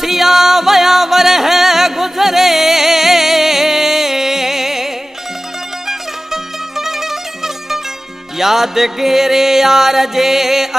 ٿيا ويا ور گذري ياد گيري يار جي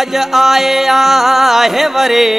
اڄ آهي وري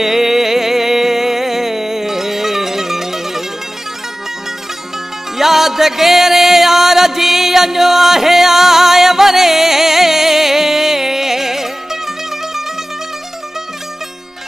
ياد گيري يار جي اڄ آهي آئي وري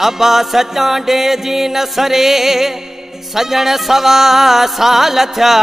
अब्बास चांडे जी नसरे, सजण सवा साल थिया।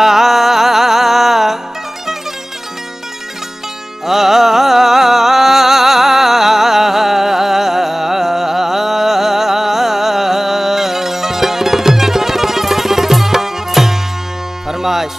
फरमाश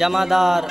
जमादार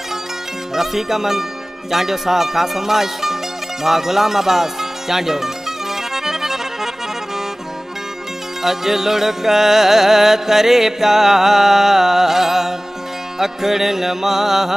रफ़ीक अमन, चांडियो साहब ख़ासि फरमाश माँ ग़ुलाम अब्बास, चांडियो। लुड़क तरे पिया अखड़नि मां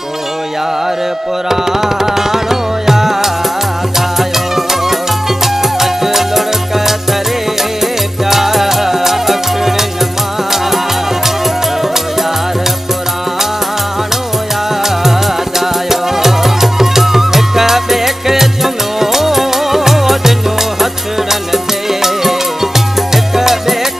को यार पुराणो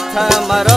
मरो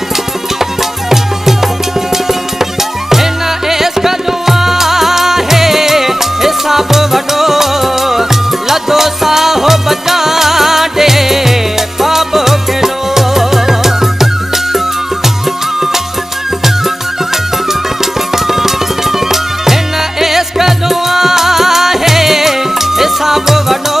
وڏو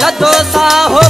لتو ساهه